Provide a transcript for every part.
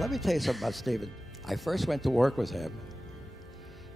Let me tell you something about Steven. I first went to work with him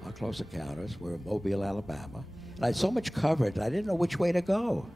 on Close Encounters. We're in Mobile, Alabama. And I had so much coverage, I didn't know which way to go.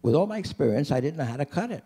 With all my experience, I didn't know how to cut it.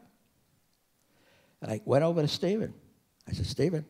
And I went over to Steven. I said, Steven,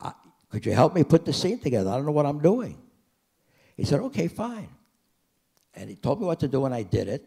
I, could you help me put the scene together? I don't know what I'm doing. He said, okay, fine. And he told me what to do, and I did it.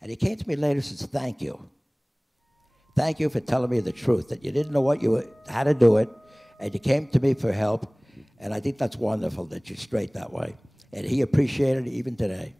And he came to me later and says, thank you. Thank you for telling me the truth, that you didn't know what you were, how to do it, and you came to me for help. And I think that's wonderful that you're straight that way. And he appreciated it even today.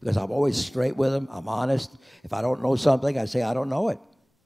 Because I'm always straight with him. I'm honest. If I don't know something, I say, I don't know it.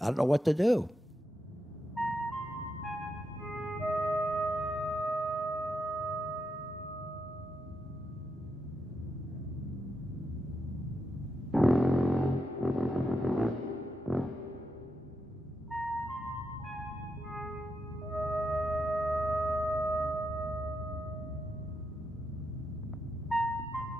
I don't know what to do.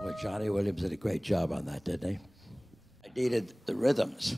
Boy, Johnny Williams did a great job on that, didn't he? I needed the rhythms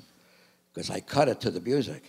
because I cut it to the music.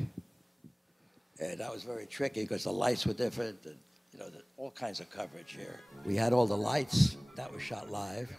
And that was very tricky because the lights were different and, you know, all kinds of coverage here. We had all the lights that were shot live.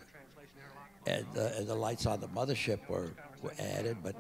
And, uh, and the lights on the mothership were, were added, but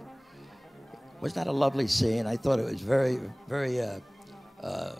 was that a lovely scene? I thought it was very, very, uh, uh,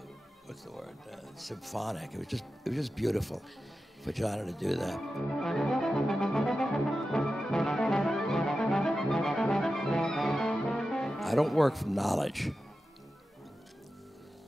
what's the word, uh, symphonic. It was just, it was just beautiful for Johnny to do that. I don't work from knowledge.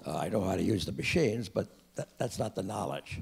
Uh, I know how to use the machines, but that, that's not the knowledge.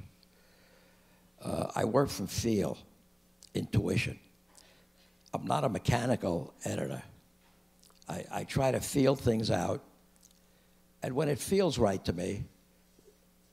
Uh, I work from feel, intuition. I'm not a mechanical editor. I, I try to feel things out, and when it feels right to me,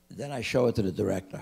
then I show it to the director.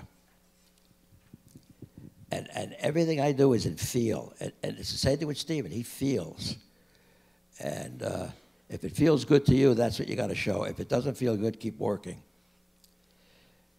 And, and everything I do is in feel. And, and it's the same thing with Steven. He feels. And uh, if it feels good to you, that's what you got to show. If it doesn't feel good, keep working.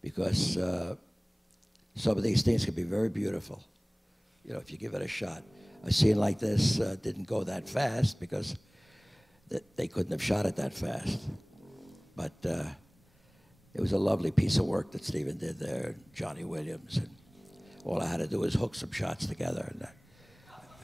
Because uh, some of these things can be very beautiful, you know, if you give it a shot. A scene like this uh, didn't go that fast because th- they couldn't have shot it that fast. But uh, it was a lovely piece of work that Steven did there, and Johnny Williams. And all I had to do was hook some shots together, and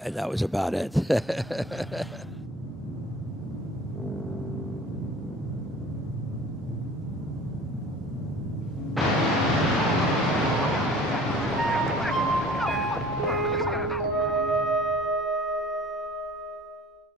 and that was about it.